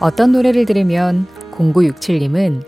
어떤 노래를 들으면 0967님은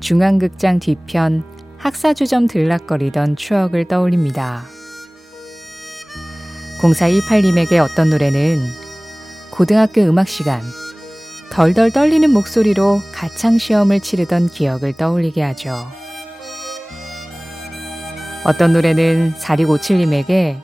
중앙극장 뒤편 학사주점 들락거리던 추억을 떠올립니다. 0418님에게 어떤 노래는 고등학교 음악 시간 덜덜 떨리는 목소리로 가창 시험을 치르던 기억을 떠올리게 하죠. 어떤 노래는 4657님에게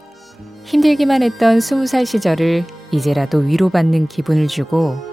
힘들기만 했던 20살 시절을 이제라도 위로받는 기분을 주고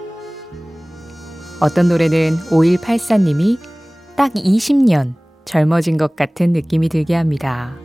어떤 노래는 5184님이 딱 20년 젊어진 것 같은 느낌이 들게 합니다.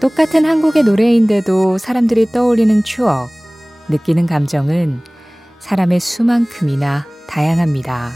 똑같은 한국의 노래인데도 사람들이 떠올리는 추억, 느끼는 감정은 사람의 수만큼이나 다양합니다.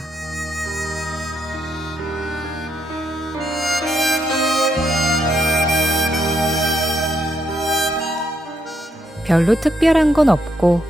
별로 특별한 건 없고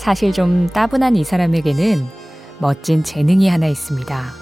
사실 좀 따분한 이 사람에게는 멋진 재능이 하나 있습니다.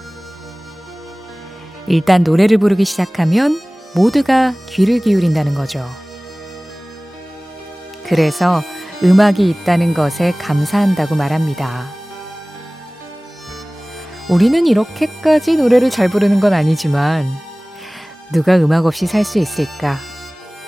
일단 노래를 부르기 시작하면 모두가 귀를 기울인다는 거죠. 그래서 음악이 있다는 것에 감사한다고 말합니다. 우리는 이렇게까지 노래를 잘 부르는 건 아니지만 누가 음악 없이 살 수 있을까?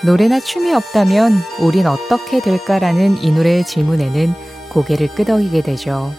노래나 춤이 없다면 우린 어떻게 될까라는 이 노래의 질문에는 고개를 끄덕이게 되죠.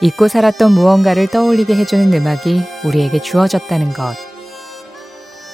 잊고 살았던 무언가를 떠올리게 해주는 음악이 우리에게 주어졌다는 것.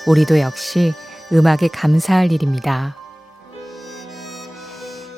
우리도 역시 음악에 감사할 일입니다.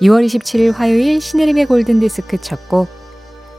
2월 27일 화요일 신혜림의 골든디스크 첫 곡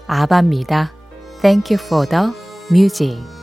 아바입니다. Thank you for the music.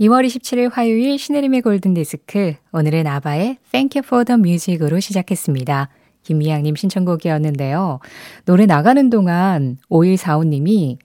2월 27일 화요일 신혜림의 골든디스크 오늘은 아바의 Thank you for the music으로 시작했습니다. 김미양님 신청곡이었는데요. 노래 나가는 동안 5145님이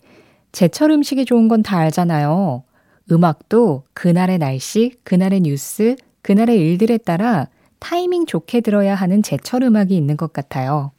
제철 음식이 좋은 건 다 알잖아요. 음악도 그날의 날씨, 그날의 뉴스, 그날의 일들에 따라 타이밍 좋게 들어야 하는 제철 음악이 있는 것 같아요.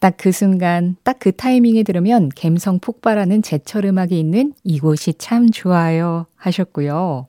딱 그 순간, 딱 그 타이밍에 들으면 갬성 폭발하는 제철 음악이 있는 이곳이 참 좋아요 하셨고요.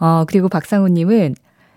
어, 그리고 박상우님은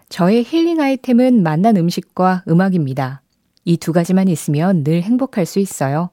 저의 힐링 아이템은 만난 음식과 음악입니다. 이 두 가지만 있으면 늘 행복할 수 있어요.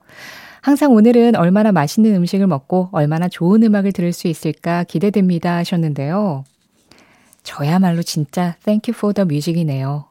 항상 오늘은 얼마나 맛있는 음식을 먹고 얼마나 좋은 음악을 들을 수 있을까 기대됩니다 하셨는데요. 저야말로 진짜 thank you for the music이네요.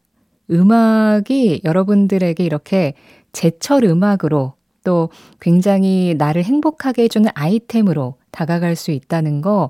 음악이 여러분들에게 이렇게 제철 음악으로 또 굉장히 나를 행복하게 해주는 아이템으로 다가갈 수 있다는 거,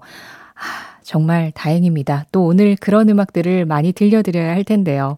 아, 정말 다행입니다. 또 오늘 그런 음악들을 많이 들려드려야 할 텐데요.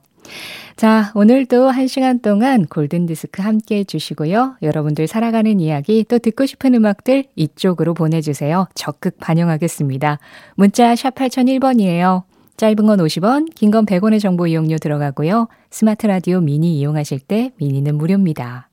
자, 오늘도 한 시간 동안 골든디스크 함께 해주시고요. 여러분들 살아가는 이야기 또 듣고 싶은 음악들 이쪽으로 보내주세요. 적극 반영하겠습니다. 문자 샵 8001번이에요. 짧은 건 50원, 긴 건 100원의 정보 이용료 들어가고요. 스마트 라디오 미니 이용하실 때 미니는 무료입니다.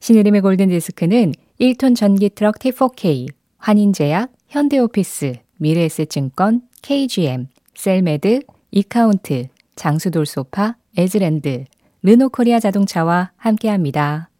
신혜림의 골든디스크는 1톤 전기 트럭 T4K, 환인제약, 현대오피스, 미래에셋증권, KGM, 셀메드, 이카운트, 장수돌소파, 에즈랜드, 르노코리아 자동차와 함께합니다.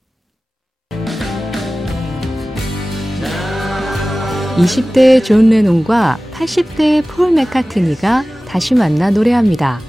20대의 존 레논과 80대의 폴 맥카트니가 다시 만나 노래합니다.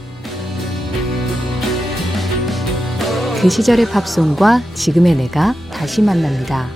그 시절의 팝송과 지금의 내가 다시 만납니다.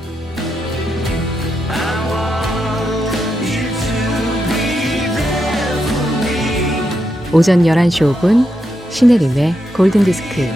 오전 11시 5분 신혜림의 골든디스크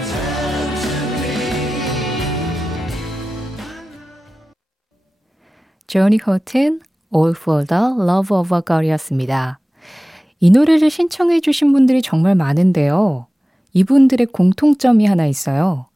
조니 코튼 All for the Love of a Girl이었습니다. 이 노래를 신청해 주신 분들이 정말 많은데요. 이분들의 공통점이 하나 있어요.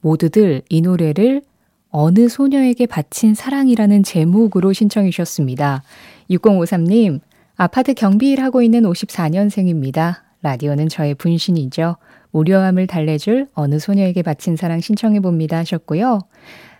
모두들 이 노래를 어느 소녀에게 바친 사랑이라는 제목으로 신청해 주셨습니다. 6053님, 아파트 경비 일 하고 있는 54년생입니다. 라디오는 저의 분신이죠. 무료함을 달래줄 어느 소녀에게 바친 사랑 신청해 봅니다 하셨고요.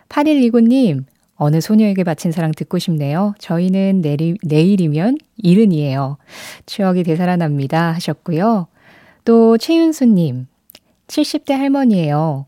8129님, 어느 소녀에게 바친 사랑 듣고 싶네요. 저희는 내리, 내일이면 이른이에요. 추억이 되살아납니다 하셨고요. 또 최윤수님, 70대 할머니예요.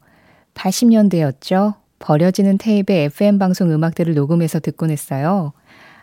80년대였죠. 버려지는 테이프에 FM 방송 음악들을 녹음해서 듣곤 했어요.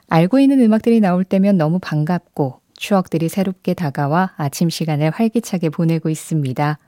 알고 있는 음악들이 나올 때면 너무 반갑고 추억들이 새롭게 다가와 아침 시간을 활기차게 보내고 있습니다.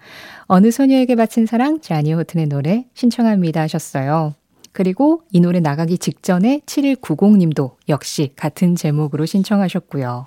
어느 소녀에게 바친 사랑, 자니 호튼의 노래 신청합니다 하셨어요. 그리고 이 노래 나가기 직전에 7190님도 역시 같은 제목으로 신청하셨고요.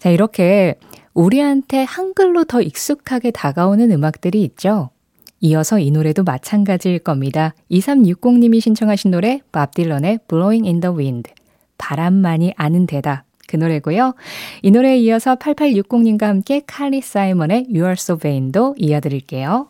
자, 이렇게 우리한테 한글로 더 익숙하게 다가오는 음악들이 있죠. 이어서 이 노래도 마찬가지일 겁니다. 2360님이 신청하신 노래 밥 딜런의 Blowing in the Wind 바람만이 아는 대답 그 노래고요. 이 노래에 이어서 8860님과 함께 칼리 사이먼의 You Are So Vain도 이어드릴게요.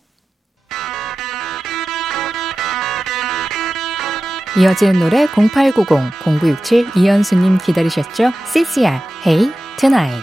이어지는 노래 0890-0967 이현수님 기다리셨죠? CCR Hey Tonight.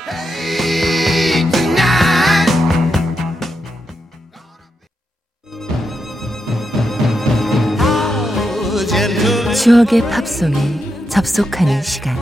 추억의 팝송에 접속하는 시간.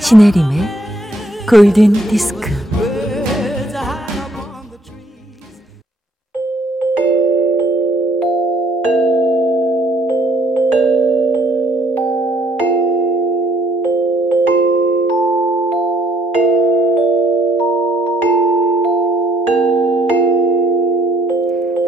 신혜림의 골든 디스크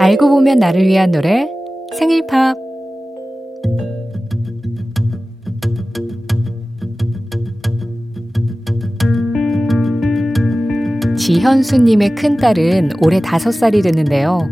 알고 보면 나를 위한 노래 생일 팝 지현수님의 큰딸은 올해 다섯 살이 됐는데요.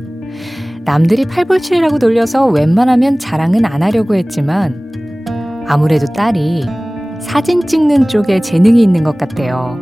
남들이 팔불출이라고 돌려서 웬만하면 자랑은 안 하려고 했지만 아무래도 딸이 사진 찍는 쪽에 재능이 있는 것 같대요.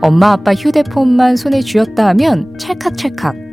엄마 아빠 휴대폰만 손에 쥐었다 하면 찰칵찰칵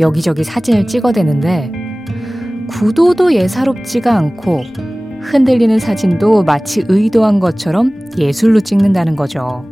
여기저기 사진을 찍어대는데 구도도 예사롭지가 않고 흔들리는 사진도 마치 의도한 것처럼 예술로 찍는다는 거죠.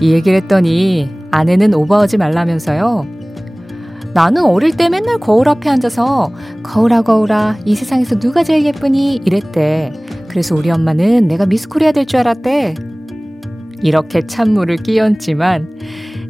이 얘기를 했더니 아내는 오버하지 말라면서요. 나는 어릴 때 맨날 거울 앞에 앉아서 거울아 거울아 이 세상에서 누가 제일 예쁘니 이랬대. 그래서 우리 엄마는 내가 미스코리아 될 줄 알았대. 이렇게 찬물을 끼얹지만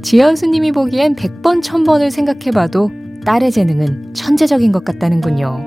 지연수님이 보기엔 100번 1000번을 생각해봐도 딸의 재능은 천재적인 것 같다는군요.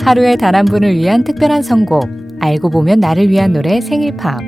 하루에 단 한 분을 위한 특별한 선곡, 알고 보면 나를 위한 노래 생일팝.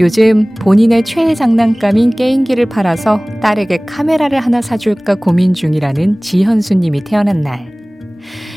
요즘 본인의 최애 장난감인 게임기를 팔아서 딸에게 카메라를 하나 사줄까 고민 중이라는 지현수님이 태어난 날.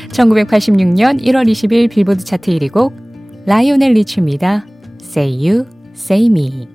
1986년 1월 20일 빌보드 차트 1위 곡 라이오넬 리츠입니다. Say You, Say Me.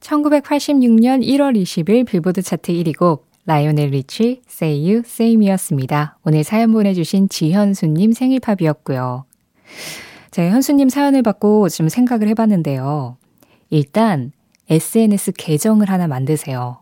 1986년 1월 20일 빌보드 차트 1위 곡 라이오넬 리치 Say You Say Me였습니다. 오늘 사연 보내주신 지현수님 생일팝이었고요. 제가 현수님 사연을 받고 좀 생각을 해봤는데요. 일단 SNS 계정을 하나 만드세요.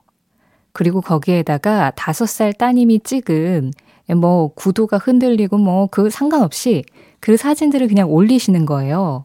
그리고 거기에다가 다섯 살 따님이 찍은 뭐 구도가 흔들리고 뭐 그 상관없이 그 사진들을 그냥 올리시는 거예요.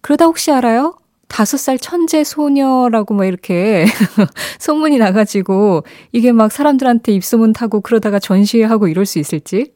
그러다 혹시 알아요? 다섯 살 천재 소녀라고 막 이렇게 소문이 나가지고 이게 막 사람들한테 입소문 타고 그러다가 전시회하고 이럴 수 있을지?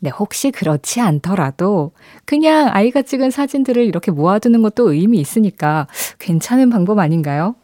네, 혹시 그렇지 않더라도 그냥 아이가 찍은 사진들을 이렇게 모아두는 것도 의미 있으니까 괜찮은 방법 아닌가요?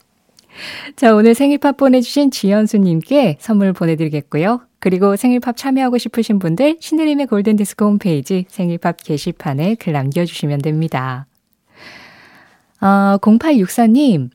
자, 오늘 생일 팝 보내주신 지연수님께 선물 보내드리겠고요. 그리고 생일팝 참여하고 싶으신 분들 신혜림의 골든디스크 홈페이지 생일팝 게시판에 글 남겨주시면 됩니다. 아, 0864님,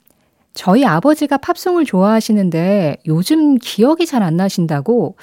저희 아버지가 팝송을 좋아하시는데 요즘 기억이 잘 안 나신다고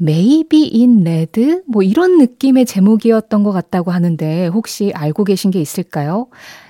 Maybe in Red? 뭐 이런 느낌의 제목이었던 것 같다고 하는데 혹시 알고 계신 게 있을까요?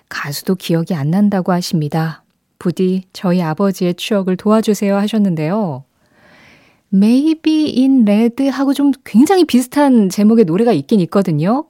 가수도 기억이 안 난다고 하십니다. 부디 저희 아버지의 추억을 도와주세요 하셨는데요. Maybe in Red 하고 좀 굉장히 비슷한 제목의 노래가 있긴 있거든요.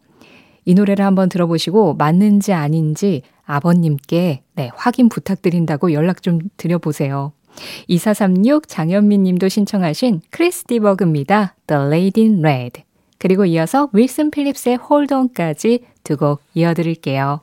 이 노래를 한번 들어보시고 맞는지 아닌지 아버님께 네, 확인 부탁드린다고 연락 좀 드려보세요. 2436 장현미 님도 신청하신 크리스 디버그입니다. The Lady in Red. 그리고 이어서 윌슨 필립스의 Hold On까지 두 곡 이어드릴게요.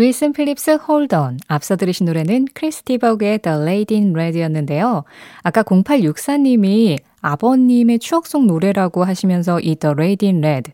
윌슨 필립스 On. 앞서 들으신 노래는 크리스 디버그의 The Lady in Red였는데요. 아까 0864님이 아버님의 추억 속 노래라고 하시면서 이 The Lady in Red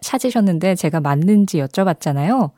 찾으셨는데 제가 맞는지 여쭤봤잖아요.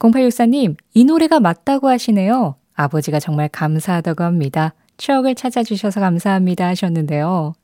0864님, 이 노래가 맞다고 하시네요. 아버지가 정말 감사하다고 합니다. 추억을 찾아주셔서 감사합니다 하셨는데요.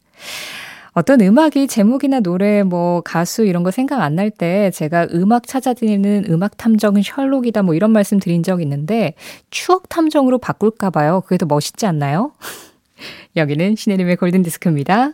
어떤 음악이 제목이나 노래, 뭐 가수 이런 거 생각 안 날 때 제가 음악 찾아다니는 음악 탐정은 셜록이다 뭐 이런 말씀 드린 적 있는데 추억 탐정으로 바꿀까 봐요. 그게 더 멋있지 않나요? 여기는 신혜림의 골든 디스크입니다.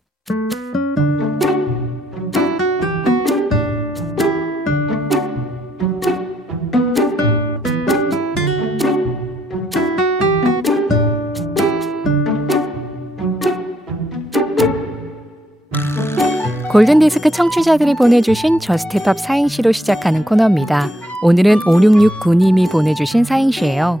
골든디스크 청취자들이 보내주신 Just Pop 사행시로 시작하는 코너입니다. 오늘은 5669님이 보내주신 사행시예요.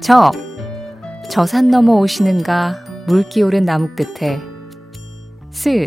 저, 저 산 넘어 오시는가 물기 오른 나무 끝에 스,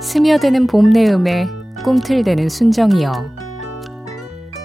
스며드는 봄 내음에 꿈틀대는 순정이여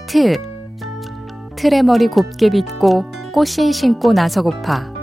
트, 틀의 머리 곱게 빗고 꽃신 신고 나서고파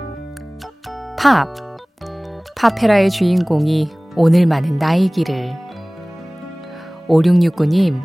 팝, 파페라의 주인공이 오늘만은 길을. 5669님,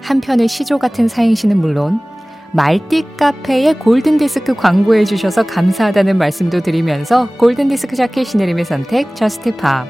한편의 시조 같은 사행시는 물론 말띠 카페에 골든디스크 광고해 주셔서 감사하다는 말씀도 드리면서 골든디스크 자키 신혜림의 선택 Just Pop.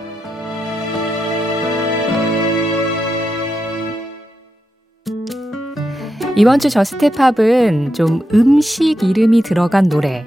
이번 주 Just Pop은 좀 음식 이름이 들어간 노래.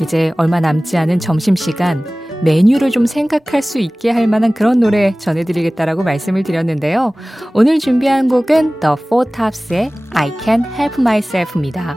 이제 얼마 남지 않은 점심시간 메뉴를 좀 생각할 수 있게 할 만한 그런 노래 전해드리겠다라고 말씀을 드렸는데요. 오늘 준비한 곡은 The Four Tops의 I Can Help Myself입니다.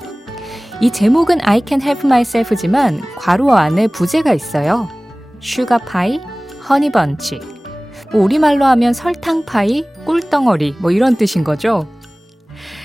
이 제목은 I Can Help Myself지만 괄호 안에 부제가 있어요. Sugar Pie, Honey Bunch. 뭐 우리말로 하면 설탕파이, 꿀덩어리 뭐 이런 뜻인 거죠.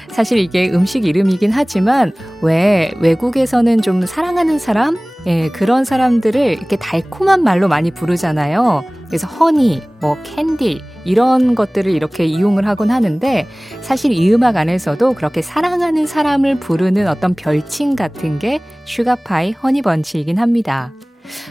사실 이게 음식 이름이긴 하지만 왜 외국에서는 좀 사랑하는 사람, 예, 그런 사람들을 이렇게 달콤한 말로 많이 부르잖아요. 그래서 honey, 뭐 캔디 이런 것들을 이렇게 이용을 하곤 하는데 사실 이 음악 안에서도 그렇게 사랑하는 사람을 부르는 어떤 별칭 같은 게 Sugar Pie, Honey Bunch이긴 합니다.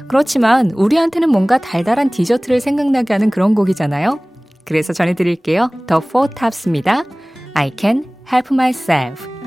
그렇지만 우리한테는 뭔가 달달한 디저트를 생각나게 하는 그런 곡이잖아요. 그래서 전해드릴게요. The Four Tops입니다. I can help myself.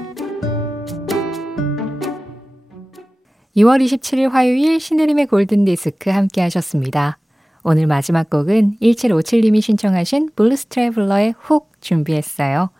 2월 27일 화요일 신혜림의 골든디스크 함께 하셨습니다. 오늘 마지막 곡은 1757님이 신청하신 Blues Traveler의 Hook 준비했어요.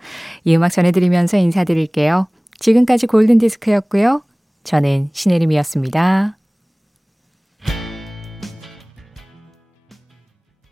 이 음악 전해드리면서 인사드릴게요. 지금까지 골든디스크였고요. 저는 신혜림이었습니다.